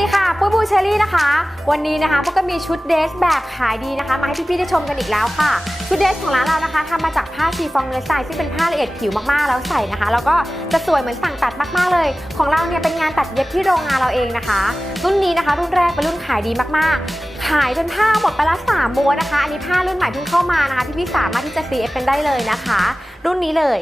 ดีค่ะ ปุ้ยบูเชอรี่นะคะ วันนี้นะคะปุ้ยก็มีชุดเดรสแบบขายดีนะคะ มาให้พี่ๆได้ชมกันอีกแล้วค่ะ ชุดเดรสของร้านเรานะคะทำมาจากผ้าชีฟองเนื้อใสซึ่งเป็นผ้าละเอียดผิวมากๆแล้วใส่นะคะ แล้วก็จะสวยเหมือนสั่งตัดมากๆเลย ของเราเนี่ยเป็นงานตัดเย็บที่โรงงานเราเองนะคะ รุ่นนี้นะคะ รุ่นแรกเป็นรุ่นขายดีมากๆขายจนผ้าหมดไปละสามม้วนนะคะ อันนี้ผ้ารุ่นใหม่เพิ่งเข้ามานะคะ พี่ๆสามารถที่จะซีเอฟเป็นได้เลยนะคะ รุ่นนี้เลย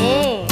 นี่